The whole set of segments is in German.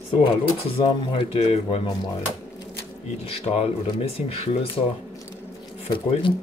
So, hallo zusammen. Heute wollen wir mal Edelstahl- oder Messingschlösser vergolden.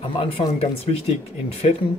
Am Anfang ganz wichtig in Fetten,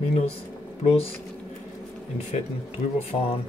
Minus, Plus, in Fetten drüber fahren.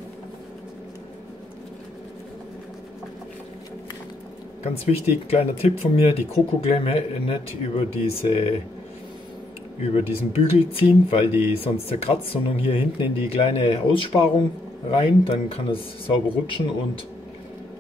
Ganz wichtig, kleiner Tipp von mir, die Krokoklemme nicht über diese über diesen Bügel ziehen, weil die sonst zerkratzt, sondern hier hinten in die kleine Aussparung rein, dann kann es sauber rutschen und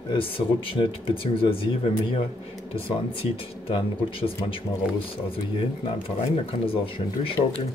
es rutscht nicht, beziehungsweise hier, wenn man hier das so anzieht, dann rutscht es manchmal raus. Also hier hinten einfach rein, dann kann das auch schön durchschaukeln.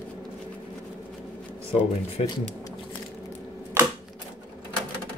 Sauber entfetten.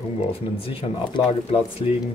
Irgendwo auf einen sicheren Ablageplatz legen.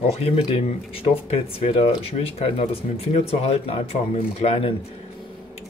Auch hier mit dem Stoffpads, wer da Schwierigkeiten hat, das mit dem Finger zu halten, einfach mit einem kleinen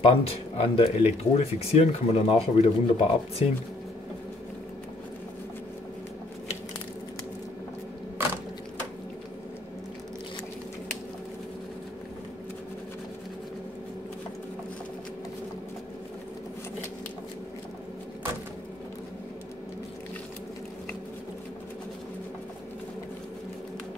Band an der Elektrode fixieren, kann man danach auch wieder wunderbar abziehen.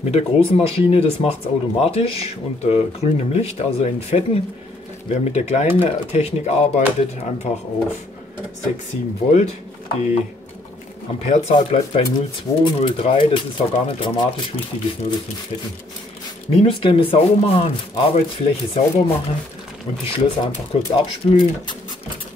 Mit der großen Maschine, das macht es automatisch unter grünem Licht, also in Fetten. Wer mit der kleinen Technik arbeitet, einfach auf 6, 7 Volt. Die Amperezahl bleibt bei 0,2, 0,3. Das ist auch gar nicht dramatisch. Wichtig ist nur das in Fetten. Minusklemme sauber machen, Arbeitsfläche sauber machen und die Schlösser einfach kurz abspülen,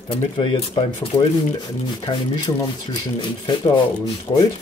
damit wir jetzt beim Vergolden keine Mischung haben zwischen Entfetter und Gold.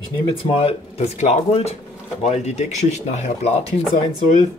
Ich nehme jetzt mal das Klargold, weil die Deckschicht nachher Platin sein soll.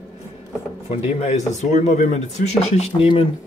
Von dem her ist es so, immer wenn wir eine Zwischenschicht nehmen,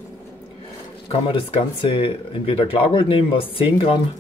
kann man das Ganze entweder Klargold nehmen, was 10 Gramm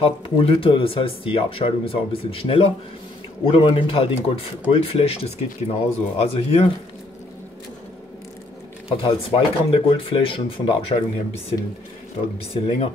hat pro Liter, das heißt die Abscheidung ist auch ein bisschen schneller. Oder man nimmt halt den Goldflash, das geht genauso. Also hier hat halt 2 Gramm der Goldflash und von der Abscheidung her ein bisschen, dauert ein bisschen länger.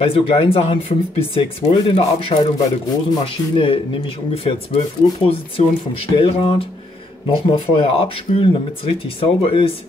Bei so kleinen Sachen 5 bis 6 Volt in der Abscheidung. Bei der großen Maschine nehme ich ungefähr 12 Uhr Position vom Stellrad. Nochmal vorher abspülen, damit es richtig sauber ist.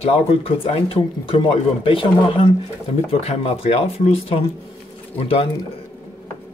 Klargold kurz eintunken, können wir über den Becher machen, damit wir keinen Materialverlust haben. Und dann,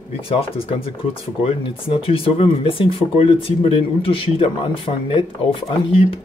wie gesagt, das Ganze kurz vergolden. Jetzt natürlich so, wenn man Messing vergoldet, sieht man den Unterschied am Anfang nicht auf Anhieb.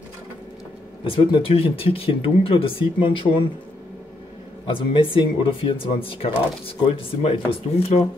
Es wird natürlich ein Tickchen dunkler, das sieht man schon. Also Messing oder 24 Karat. Das Gold ist immer etwas dunkler.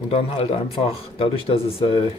Und dann halt einfach, dadurch, dass es äh,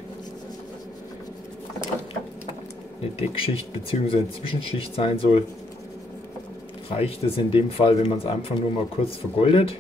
eine Deckschicht bzw. eine Zwischenschicht sein soll, reicht es in dem Fall, wenn man es einfach nur mal kurz vergoldet.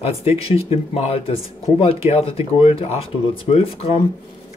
Als Deckschicht nimmt man halt das kobaltgeerdete Gold, 8 oder 12 Gramm.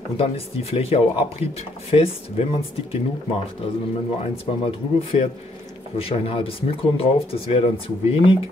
Und dann ist die Fläche auch abriebfest, wenn man es dick genug macht. Also wenn man nur ein, zwei Mal drüber fährt, wahrscheinlich ein halbes Mikron drauf, das wäre dann zu wenig.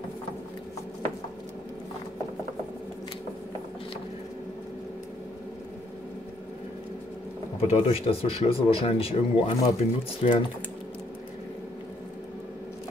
Aber dadurch, dass so Schlösser wahrscheinlich irgendwo einmal benutzt werden,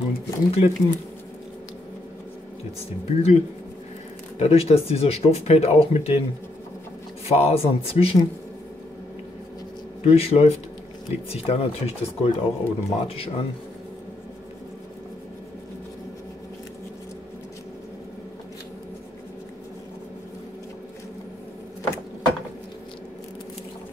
unten umklippen. Jetzt den Bügel. Dadurch, dass dieser Stoffpad auch mit den Fasern zwischen durchläuft, legt sich da natürlich das Gold auch automatisch an.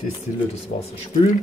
Destilliertes Wasser spülen.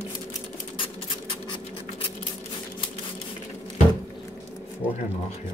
Vorher, nachher.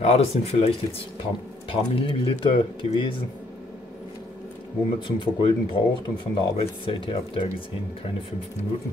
Ja, das sind vielleicht jetzt ein paar, paar Milliliter gewesen wo man zum Vergolden braucht und von der Arbeitszeit her habt ihr gesehen, keine 5 Minuten.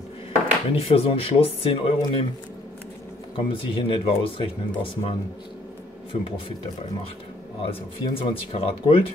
Wenn ich für so ein Schloss 10 Euro nehme, kann man sich in etwa ausrechnen, was man für einen Profit dabei macht. Also 24 Karat Gold.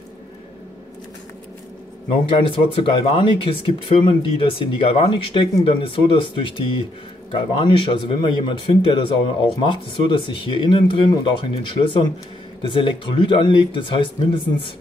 Noch ein kleines Wort zur Galvanik. Es gibt Firmen, die das in die Galvanik stecken. Dann ist so, dass durch die Galvanisch, also wenn man jemand findet, der das auch macht, ist so, dass sich hier innen drin und auch in den Schlössern das Elektrolyt anlegt. Das heißt mindestens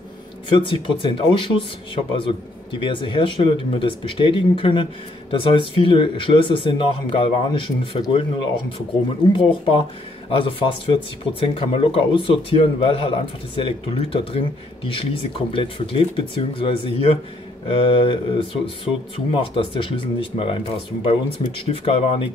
40% Ausschuss. Ich habe also diverse Hersteller, die mir das bestätigen können. Das heißt, viele Schlösser sind nach dem galvanischen Vergolden oder auch dem Verchromen unbrauchbar. Also fast 40% kann man locker aussortieren, weil halt einfach das Elektrolyt da drin die Schließe komplett verklebt, beziehungsweise hier äh, so, so zumacht, dass der Schlüssel nicht mehr reinpasst. Und bei uns mit Stiftgalvanik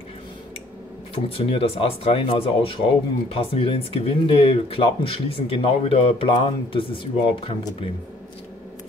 funktioniert das Ast rein, also aus Schrauben, passen wieder ins Gewinde, Klappen schließen genau wieder plan, das ist überhaupt kein Problem.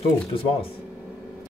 So, das war's.